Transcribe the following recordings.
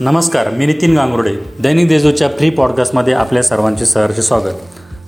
नमस्कार मी नितीन गांगुर्डे. दैनिक देजूच्या फ्री पॉडकास्टमध्ये आपल्या सर्वांचे सहर्ष स्वागत.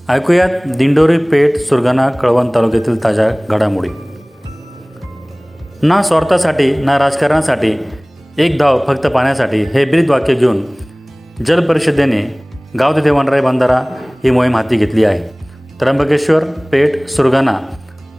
ऐकूयात दिंडोरी पेठ सुरगाणा कळवण तालुक्यातील ताज्या घडामोडी. ना स्वार्थासाठी ना राजकारणासाठी एक धाव फक्त पाण्यासाठी हे ब्रीद वाक्य घेऊन जल परिषदेने गाव तिथे वनराई बंधारा ही मोहीम हाती घेतली आहे. त्र्यंबकेश्वर पेठ सुरगाणा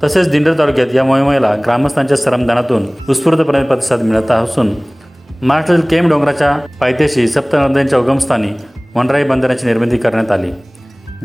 तसेच दिंडोरी तालुक्यात या मोहिमेला ग्रामस्थांच्या श्रमदानातून उत्स्फूर्तपणे प्रतिसाद मिळत असून महाराष्ट्रातील केम डोंगराच्या पायथ्याशी सप्त नद्यांच्या उगमस्थानी वनराई बंधाऱ्याची निर्मिती करण्यात आली.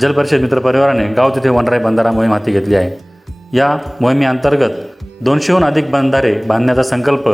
जलपरिषद मित्रपरिवाराने गाव तिथे वनराई बंधारा मोहीम हाती घेतली आहे. या मोहिमेअंतर्गत दोनशेहून अधिक बंधारे बांधण्याचा संकल्प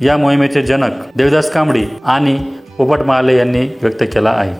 या मोहिमेचे जनक देवदास कांबडी आणि पोपट महाले यांनी व्यक्त केला आहे.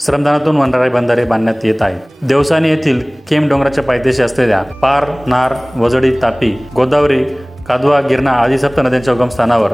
श्रमदानातून वनराई बंधारे बांधण्यात येत आहे देवसानी येथील केम डोंगराच्या पायथ्याशी असलेल्या पार नार वजडी तापी गोदावरी कादवा गिरणा आदी सप्त नद्यांच्या उगमस्थानावर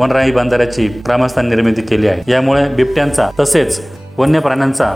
वनराई बांधाऱ्याची ग्रामस्थांनी निर्मिती केली आहे. यामुळे बिबट्यांचा तसेच वन्य प्राण्यांचा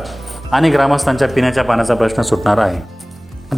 आणि ग्रामस्थांच्या पिण्याच्या पाण्याचा प्रश्न सुटणार आहे.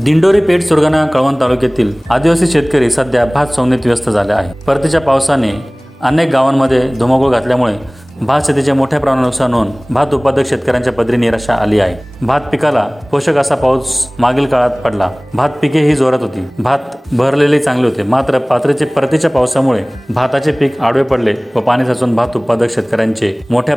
दिंडोरी पेठ सुरगाणा कळवण तालुक्यातील आदिवासी शेतकरी सध्या भात सौनेत व्यस्त झाले आहे परतीच्या पावसाने अनेक गावांमध्ये धुमाकूळ घातल्यामुळे भात शेतीचे मोठ्या प्रमाणात नुकसान होऊन भात उत्पादक शेतकऱ्यांच्या पदरी निराशा आली आहे. भात पिकाला पोषक असा पाऊस मागील काळात पडला. भात पिके ही जोरात होती. भात भरलेले चांगले होते. मात्र पात्रेचे परतीच्या पावसामुळे भाताचे पीक आडवे पडले व पाणी साचून भात उत्पादक शेतकऱ्यांचे मोठ्या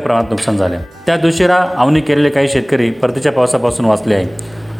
प्रमाणात नुकसान झाले. त्या दुशिरा आवणी केलेले काही शेतकरी परतीच्या पावसापासून वाचले आहे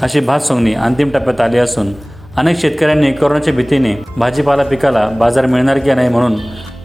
अशी भात सोंगणी अंतिम टप्प्यात आली असून अनेक शेतकऱ्यांनी कोरोनाच्या भीतीने भाजीपाला पिकाला बाजार मिळणार की नाही म्हणून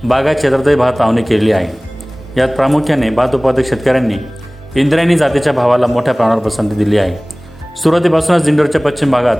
बागायत क्षेत्रातही भात आवणी केली आहे. यात प्रामुख्याने भात उत्पादक शेतकऱ्यांनी इंद्रायणी जातीच्या भावाला मोठ्या प्रमाणावर पसंती दिली आहे. सुरुवातीपासूनच दिंडोरच्या पश्चिम भागात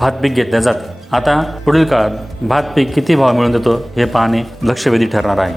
भात पीक घेतले जाते. आता पुढील काळात भात पीक किती भाव मिळून देतो हे पाहणे लक्षवेधी ठरणार आहे.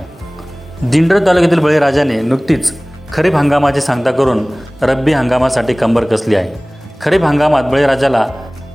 दिंडोर तालुक्यातील बळीराजाने नुकतीच खरीप हंगामाची सांगता करून रब्बी हंगामासाठी कंबर कसली आहे. खरीप हंगामात बळीराजाला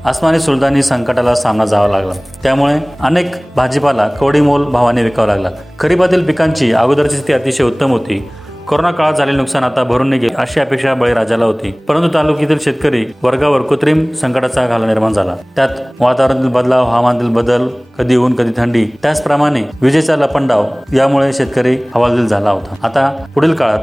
आसमानी सुलतानी संकटाला सामना जावा लागला. त्यामुळे अनेक भाजीपाला कवडी मोल भावाने विकावा लागला. खरीपातील पिकांची अगोदरची स्थिती अतिशय उत्तम होती. कोरोना काळात झालेले नुकसान आता भरून निघेल अशी अपेक्षा बळीराजाला होती. परंतु तालुक्यातील शेतकरी वर्गावर कृत्रिम संकटाचा घाला निर्माण झाला. त्यात वातावरणातील बदलाव हवामानातील बदल कधी ऊन कधी थंडी त्याचप्रमाणे विजेचा लपंडाव यामुळे शेतकरी हवालदिल झाला होता. आता पुढील काळात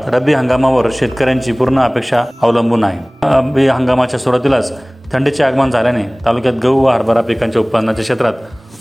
रब्बी हंगामावर शेतकऱ्यांची पूर्ण अपेक्षा अवलंबून आहे. रब्बी हंगामाच्या सुरुवातीलाच थंडीचे आगमन झाल्याने तालुक्यात गहू व हरभरा पिकांच्या उत्पादनाच्या क्षेत्रात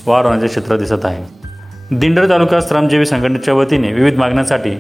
वाढ होण्याचे क्षेत्र दिसत आहे. दिंडोरी तालुका श्रमजीवी संघटनेच्या वतीने विविध मागण्यांसाठी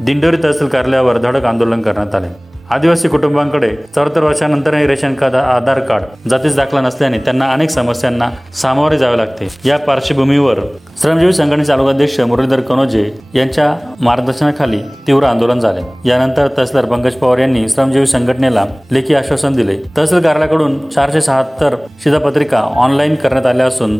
दिंडोरी तहसील कार्यालयावर धडक आंदोलन करण्यात आले. आदिवासी कुटुंबांकडे चौहत्तर वर्षानंतरही रेशन कार्ड आधार कार्ड जातीच दाखला नसल्याने त्यांना अनेक समस्यांना सामोरे जावे लागते. या पार्श्वभूमीवर श्रमजीवी संघटनेचे तालुकाध्यक्ष मुरलीधर कनोजे यांच्या मार्गदर्शनाखाली तीव्र आंदोलन झाले. यानंतर तहसीलदार पंकज पवार यांनी श्रमजीवी संघटनेला लेखी आश्वासन दिले. तहसील कार्यालयाकडून चारशे शहात्तर शिधापत्रिका ऑनलाईन करण्यात आल्या असून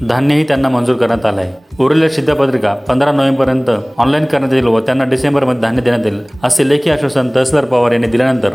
धान्यही त्यांना मंजूर करण्यात आलं आहे. उरलेल्या शिधापत्रिका पंधरा नोव्हेंबरपर्यंत ऑनलाईन करण्यात येईल व त्यांना डिसेंबरमध्ये धान्य देण्यात येईल असे लेखी आश्वासन तहसीलदार पवार यांनी दिल्यानंतर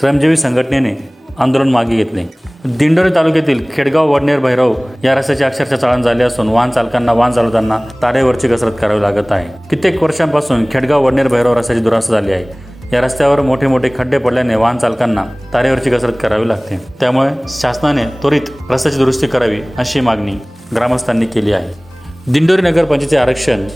श्रमजीवी संघटनेने आंदोलन मागे घेतले. दिंडोरी तालुक्यातील खेडगाव वडनेर भैरव या रस्त्याचे अक्षरशः चाळण झाले असून वाहन चालकांना वाहन चालवताना तारेवरची कसरत करावी लागत आहे. कित्येक वर्षांपासून खेडगाव वडनेर भैरव रस्त्याची दुरावस्था झाली आहे. या रस्त्यावर मोठे मोठे खड्डे पडल्याने वाहन चालकांना तारेवरची कसरत करावी लागते. त्यामुळे शासनाने त्वरित रस्त्याची दुरुस्ती करावी अशी मागणी ग्रामस्थांनी केली आहे. दिंडोरी नगरपंचायतीचे आरक्षण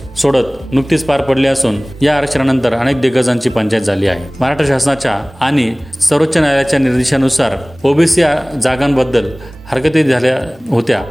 सोडत नुकतीच पार पडले असून या आरक्षणानंतर अनेक दिग्गजांची पंचायत झाली आहे. महाराष्ट्र शासनाच्या आणि सर्वोच्च न्यायालयाच्या निर्देशानुसार ओबीसी जागांबद्दल हरकती झाल्या होत्या.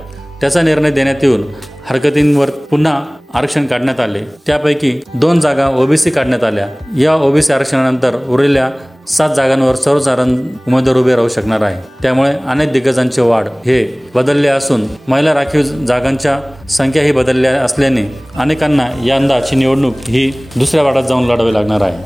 त्याचा निर्णय देण्यात येऊन हरकतींवर पुन्हा आरक्षण काढण्यात आले. त्यापैकी दोन जागा ओबीसी काढण्यात आल्या. या ओबीसी आरक्षणानंतर उरलेल्या सात जागांवर सर्वसाधारण उमेदवार उभे राहू शकणार आहे. त्यामुळे अनेक दिग्गजांचे वाढ हे बदलले असून महिला राखीव जागांच्या संख्याही बदलल्या असल्याने अनेकांना यंदाची निवडणूक ही दुसऱ्या वाटात जाऊन लढावी लागणार आहे.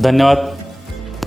धन्यवाद.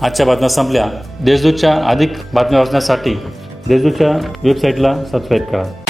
आजच्या बातम्या संपल्या. देशदूतच्या अधिक बातम्या वाचण्यासाठी देशदूतच्या वेबसाईटला सबस्क्राईब करा.